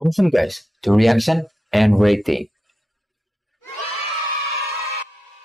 Welcome guys to reaction and rating.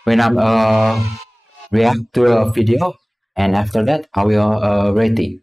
When I'm uh react to a video and after that I will uh rating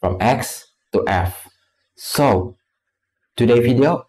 from X to F. So today video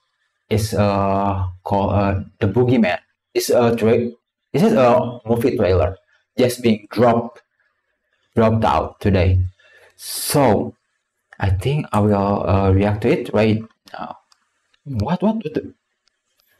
is uh called uh the Boogeyman. It's a tra- this is a movie trailer just being dropped dropped out today. So I think I will uh, react to it right now. What? What? what the...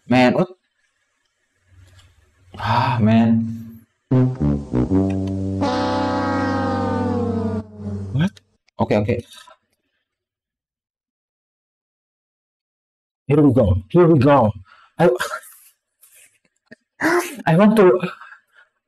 Man, what? Ah, man. What? Okay, okay. Here we go. Here we go. I, I want to.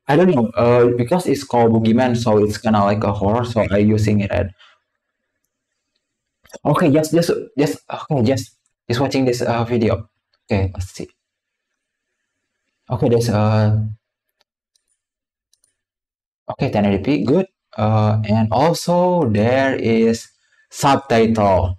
I don't know. Uh, because it's called Boogeyman, so it's kind of like a horror. So I using it at. Okay, just, just, just. Okay, just is watching this uh, video. Okay, let's see. Okay, there's uh okay 1080p, good. Uh, and also there is subtitle.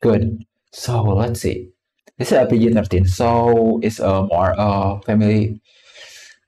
Good. So let's see. This is a PG-13, so it's a more uh family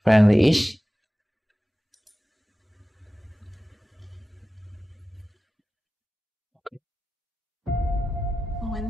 friendly-ish.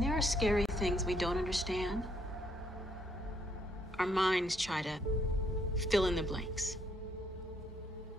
There are scary things we don't understand, our minds try to fill in the blanks.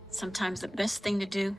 Sometimes the best thing to do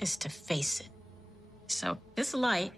is to face it. So this light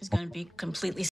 is going to be completely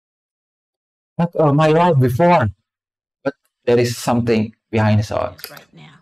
Like uh, my life before, but there is something behind it all. right now.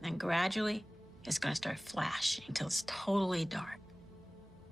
Then gradually, it's going to start flashing until it's totally dark.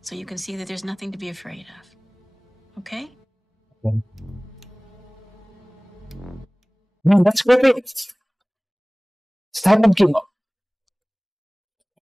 So you can see that there's nothing to be afraid of. Okay? Man, that's creepy. Stephen King.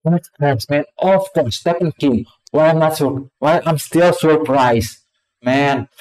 What man? Of course, Stephen King. Why I'm not sur- Why I'm still surprised, man.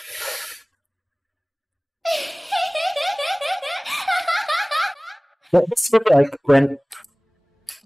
That- That's like when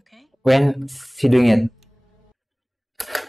Okay? when he doing it.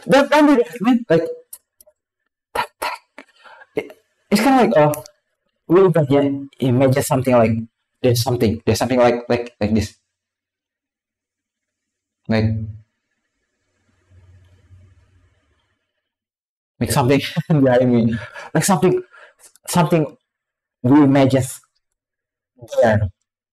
That don't do that, man. Like that, that. It, it's kind of like uh, we imagine imagine something like there's something there's something like like like this, like like something behind me, like something something we imagine there,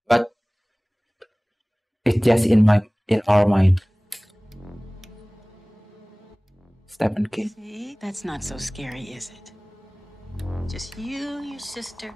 but it's just in my in our mind. Stephen King. See? That's not so scary, is it? Just you, your sister,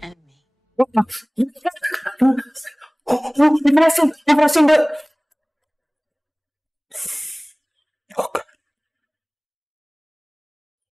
and me. Oh, oh, you've never seen, you've never seen the. Oh, God.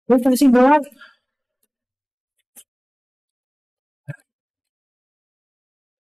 You've never seen the light.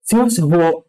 She was the who.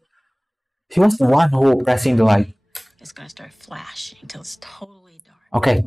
She was the one who pressing the light. It's going to start flashing until it's totally dark. Okay.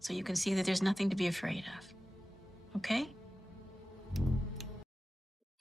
So you can see that there's nothing to be afraid of. Okay?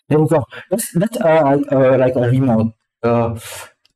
There we go. That's that's uh, like, uh like a remote. Uh,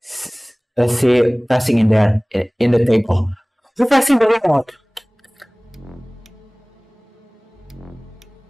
s- uh see pressing in there in the table. You're pressing the remote.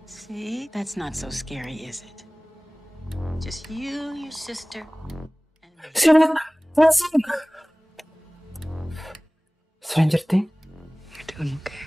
See? That's not so scary, is it? Just you, your sister, and me. See that? Pressing. Stranger Thing. You're doing okay.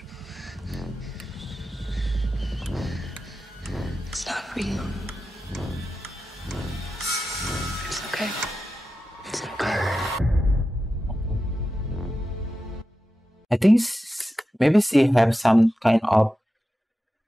It's not real. It's okay. It's okay. I think maybe she have some kind of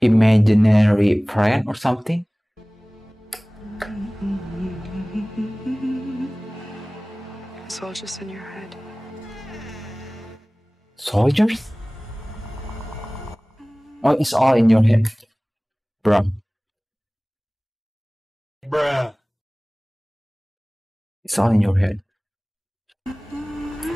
imaginary friend or something. It's all just in your head. Soldiers? Oh, it's all in your head, bro. Bruh. It's all in your head.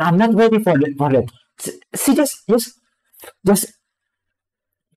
I'm not ready for that. For that. See, just, just, just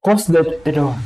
close the, the door.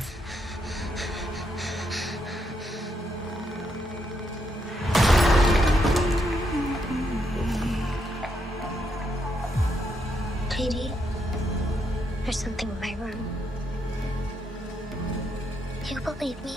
Believe me.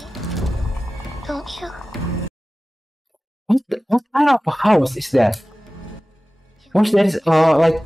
Don't you? What, the, what kind of a house is that? What's that? Is, uh, like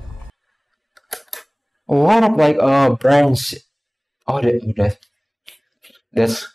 a lot of like uh branch. Oh, that, that that's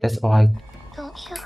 that's like Don't you?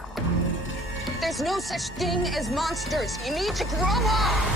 There's no such thing as monsters. You need to grow up.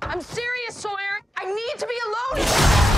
I'm serious, Sawyer. I need to be alone.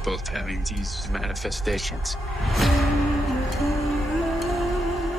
You're both having these manifestations.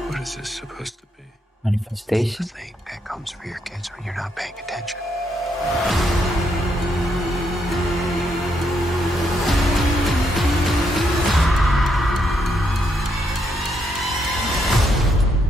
What is this supposed to be? manifestation. thing that comes for your kids when you're not paying attention.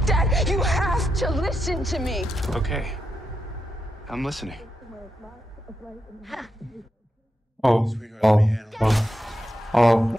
Dad, you have to listen to me. Okay. I'm listening. Oh, oh, oh, oh.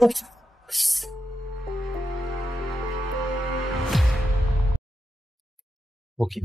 Okay.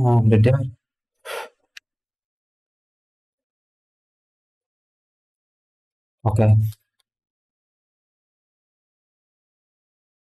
Oh, the dad. Okay.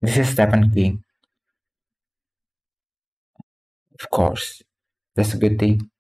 This is Stephen King. Of course. That's a good thing.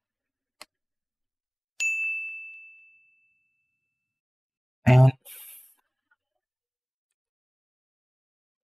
And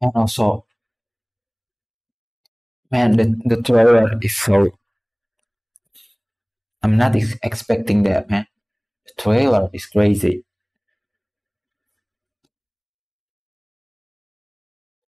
and also man the, the trailer is so I'm not ex- expecting that man. The trailer is crazy.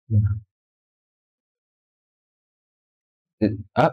Yeah. Uh,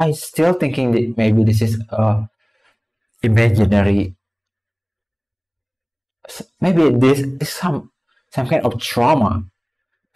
I still thinking that maybe this is uh imaginary maybe this is some some kind of trauma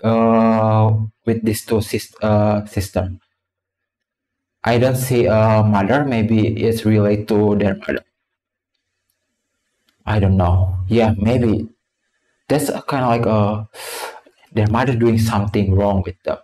uh with these two sis- uh system. I don't see a mother maybe it's related to their mother. I don't know. Yeah maybe that's a kind of like a their mother doing something wrong with them.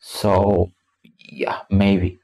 So yeah maybe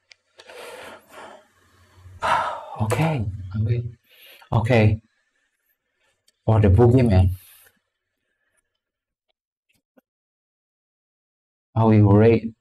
okay. Okay. Okay or the boogeyman eh? how you rate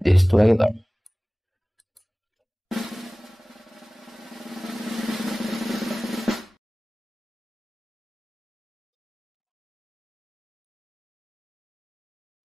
this trailer?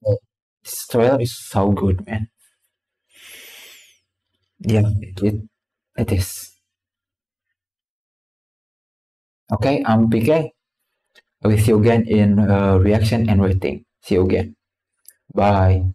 Oh, this trailer is so good man yeah it, it, is. Okay i'm pk see you again in uh, reaction and rating. See you again. Bye